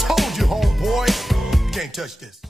Told you, homeboy. You can't touch this.